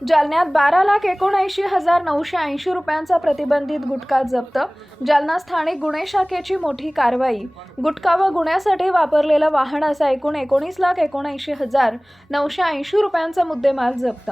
जालन्यात बारा लाख एकोणऐंशी हजार नऊशे ऐंशी रुपयांचा प्रतिबंधित गुटखा जप्त. जालना स्थानिक गुन्हे शाखेची मोठी कारवाई. गुटखा व गुन्ह्यासाठी वापरलेलं वाहन असा एकूण एकोणीस लाख एकोणऐंशी हजार नऊशे ऐंशी रुपयांचा मुद्देमाल जप्त.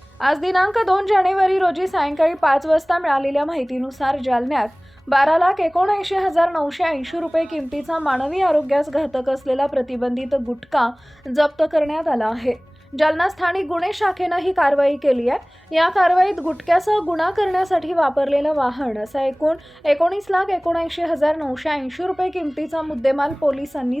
आज दिनांक दोन जानेवारी रोजी सायंकाळी पाच वाजता मिळालेल्या माहितीनुसार जालन्यात बारा लाख एकोणऐंशी हजार नऊशे ऐंशी रुपये किमतीचा मानवी आरोग्यास घातक असलेला प्रतिबंधित गुटखा जप्त करण्यात आला आहे. जालना स्थानिक गुन्हे शाखेनं ही कारवाई केली आहे. या कारवाईत गुटख्यासह गुन्हा करण्यासाठी वापरलेलं वाहन असा एकूण एकोणीस लाख एकोणऐंशी हजार नऊशे ऐंशी रुपये किमतीचा मुद्देमाल पोलिसांनी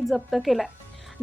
जप्त केलाय.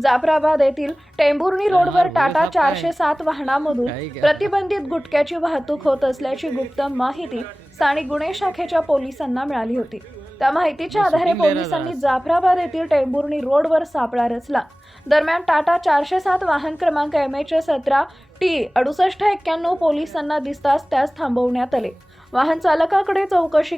जाफराबाद येथील टेंभुर्णी रोडवर टाटा चारशे सात वाहनामधून प्रतिबंधित गुटख्याची वाहतूक होत असल्याची गुप्त माहिती स्थानिक गुन्हे शाखेच्या पोलिसांना मिळाली होती. त्या माहितीच्या आधारे पोलिसांनी जाफराबाद येथील टेंभुर्णी रोडवर सापळा रचला. दरम्यान टाटा चारशे सात वाहन क्रमांक एम एच सतरा टी अडुसष्ट एक्क्याण्णव पोलिसांना दिसताच त्यास थांबवण्यात आले. वाहन चालकाकडे चौकशी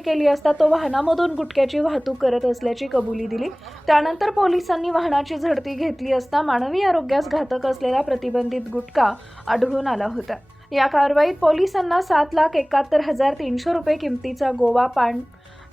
केली असता तो वाहनामधून गुटख्याची वाहतूक करत असल्याची कबुली दिली. त्यानंतर पोलिसांनी वाहनाची झडती घेतली असता मानवी आरोग्यास घातक असलेला प्रतिबंधित गुटखा आढळून आला होता. या कारवाईत पोलिसांना सात लाख एकाहत्तर हजार तीनशे रुपये किमतीचा गोवा पान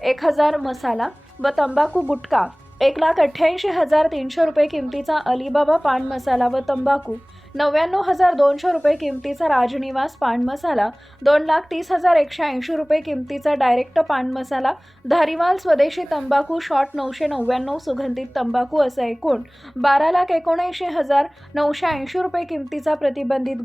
एक हजार मसाला व तंबाखू गुटखा एक लाख अठ्ठ्याऐंशी हजार तीनशे रुपये किमतीचा अलिबाबा पान मसाला व तंबाखू नव्याण्णव हजार दोनशे रुपये किमतीचा राजनिवास पान मसाला दोन लाख तीस हजार एकशे ऐंशी रुपये किमतीचा डायरेक्ट पान मसाला धारीवाल स्वदेशी तंबाखू शॉट नऊशे नव्याण्णव सुगंधित तंबाखू असं एकूण बारा लाख एकोणऐंशी हजार नऊशे ऐंशी रुपये किमतीचा प्रतिबंधित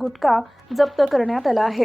गुटखा जप्त करण्यात आला आहे.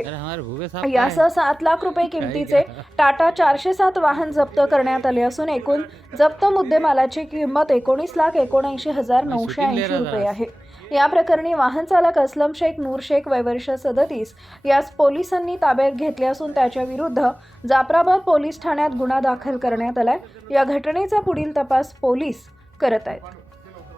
यासह सात लाख रुपये किमतीचे टाटा चारशे सात वाहन जप्त करण्यात आले असून एकूण जप्त मुद्देमालाची किंमत एकोणीस लाख एकोणऐंशी हजार नऊशे ऐंशी रुपये आहे. या प्रकरणी वाहन चालक असलम शेख नूर शेख वयवर्ष सदतीस यास पोलिसांनी ताब्यात घेतले असून त्याच्या विरुद्ध जाफराबाद पोलीस ठाण्यात गुन्हा दाखल करण्यात आलाय. या घटनेचा पुढील तपास पोलीस करत आहेत.